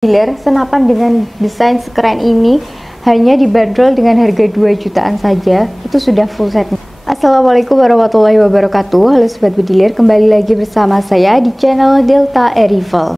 dealer, senapan dengan desain sekeren ini hanya dibanderol dengan harga 2 jutaan saja. Itu sudah full set. Assalamualaikum warahmatullahi wabarakatuh. Halo sobat bediler, kembali lagi bersama saya di channel Delta Arrival.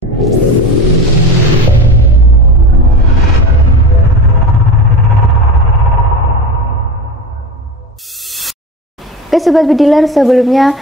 Oke sobat bediler, sebelumnya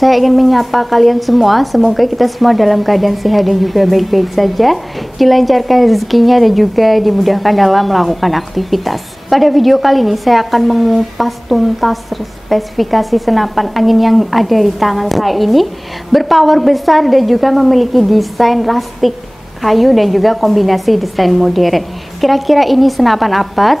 saya ingin menyapa kalian semua, semoga kita semua dalam keadaan sehat dan juga baik-baik saja, dilancarkan rezekinya dan juga dimudahkan dalam melakukan aktivitas. Pada video kali ini saya akan mengupas tuntas spesifikasi senapan angin yang ada di tangan saya ini, berpower besar dan juga memiliki desain rustic kayu dan juga kombinasi desain modern. Kira-kira ini senapan apa?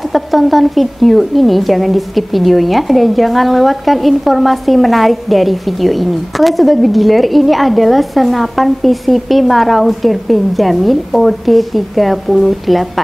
Tetap tonton video ini, jangan di skip videonya dan jangan lewatkan informasi menarik dari video ini. Oke sobat bediler, ini adalah senapan PCP Marauder Benjamin OD38.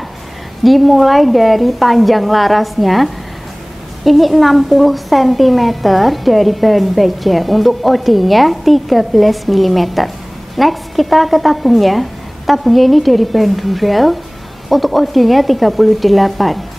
Dimulai dari panjang larasnya ini 60 cm dari bahan baja untuk OD-nya 13 mm. Next kita ke tabungnya tabungnya ini dari bahan dural untuk OD nya 38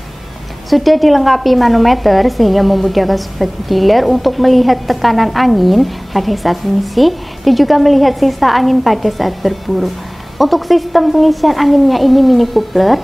sudah dilengkapi manometer sehingga memudahkan sobat dealer untuk melihat tekanan angin pada saat mengisi dan juga melihat sisa angin pada saat berburu. Untuk sistem pengisian anginnya ini mini coupler.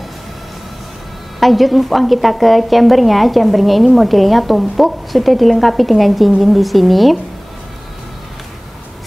Lanjut move on kita ke chambernya. Chambernya ini modelnya tumpuk sudah dilengkapi dengan cincin di sini.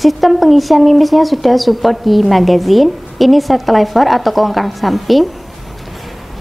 Sistem pengisian mimisnya sudah support di magazine ini set lever atau kongkang samping.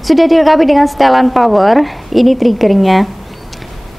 Sudah dilengkapi dengan setelan power. Ini triggernya.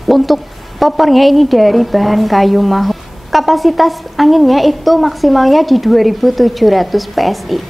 Untuk popornya ini dari bahan kayu mahu kapasitas anginnya itu maksimalnya di 2700 PSI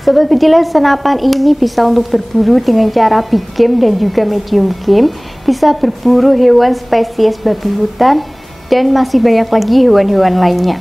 Sobat bediler senapan ini bisa untuk berburu dengan cara big game dan juga medium game. Bisa berburu hewan spesies babi hutan dan masih banyak lagi hewan-hewan lainnya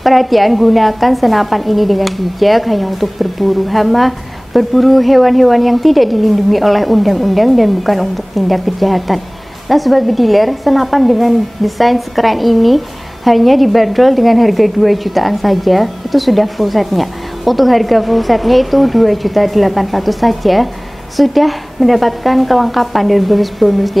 Perhatian, gunakan senapan ini dengan bijak hanya untuk berburu hama, berburu hewan-hewan yang tidak dilindungi oleh undang-undang dan bukan untuk tindak kejahatan. Nah, sobat bediler, senapan dengan desain sekeren ini hanya dibanderol dengan harga 2 jutaan saja, itu sudah full setnya. Untuk harga full setnya itu 2.800 saja, sudah mendapatkan kelengkapan dan bonus-bonus di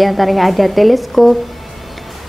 antaranya ada teleskop,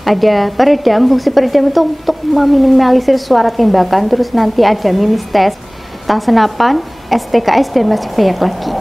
ada peredam fungsi peredam itu untuk meminimalisir suara tembakan terus nanti ada mimis test tas senapan STKS dan masih banyak lagi.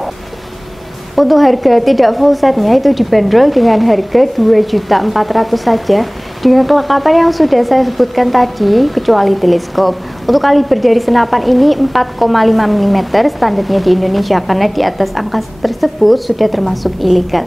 Untuk harga tidak full setnya itu dibanderol dengan harga 2.400 saja dengan kelengkapan yang sudah saya sebutkan tadi kecuali teleskop. Untuk kaliber dari senapan ini 4,5 mm standarnya di Indonesia karena di atas angka tersebut sudah termasuk ilegal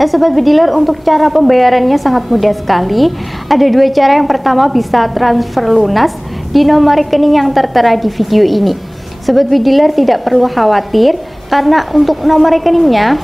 Nah sobat bediler untuk cara pembayarannya sangat mudah sekali. Ada dua cara. Yang pertama bisa transfer lunas di nomor rekening yang tertera di video ini. Sobat bediler tidak perlu khawatir karena untuk nomor rekeningnya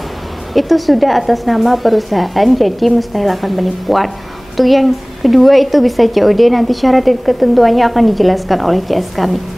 itu sudah atas nama perusahaan jadi mustahil akan penipuan. Untuk yang kedua itu bisa COD nanti syarat dan ketentuannya akan dijelaskan oleh CS kami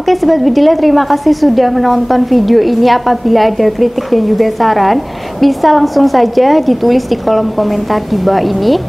Oke Sobat Bediler, terima kasih sudah menonton video ini. Apabila ada kritik dan juga saran, bisa langsung saja ditulis di kolom komentar di bawah ini.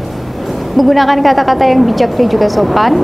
Menggunakan kata-kata yang bijak dan juga sopan.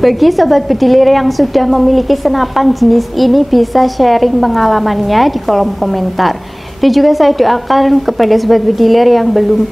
Bagi Sobat Bediler yang sudah memiliki senapan jenis ini bisa sharing pengalamannya di kolom komentar. Dan juga saya doakan kepada Sobat Bediler yang belum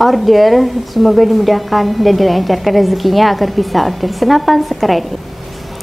order semoga dimudahkan dan dilancarkan rezekinya agar bisa order senapan sekeren ini.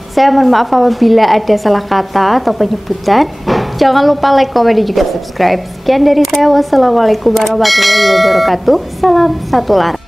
Saya mohon maaf apabila ada salah kata atau penyebutan. Jangan lupa like, komen, dan juga subscribe. Sekian dari saya. Wassalamualaikum warahmatullahi wabarakatuh. Salam satu lar